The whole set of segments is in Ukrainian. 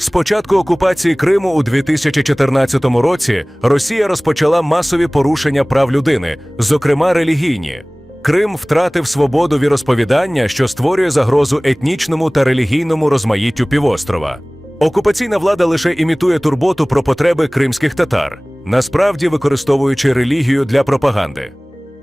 З початку окупації Криму у 2014 році Росія розпочала масові порушення прав людини, зокрема релігійні. Крим втратив свободу віросповідання, що створює загрозу етнічному та релігійному розмаїттю півострова. Окупаційна влада лише імітує турботу про потреби кримських татар, насправді використовуючи релігію для пропаганди.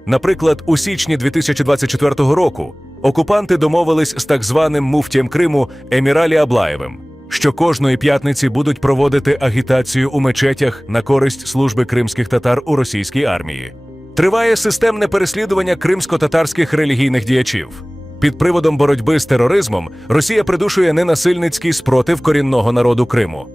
Наприклад, у січні 2024 року окупанти домовились з так званим муфтієм Криму Еміралі Аблаєвим, що кожної п'ятниці будуть проводити агітацію у мечетях на користь служби кримських татар у російській армії. Триває системне переслідування кримсько-татарських релігійних діячів. Під приводом боротьби з тероризмом Росія придушує ненасильницький спротив корінного народу Криму.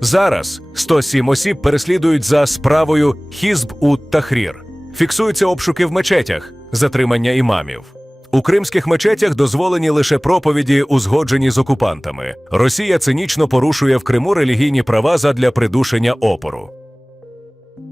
Зараз 107 осіб переслідують за справою Хізб ут Тахрір. Фіксуються обшуки в мечетях, затримання імамів. У кримських мечетях дозволені лише проповіді, узгоджені з окупантами. Росія цинічно порушує в Криму релігійні права задля придушення опору.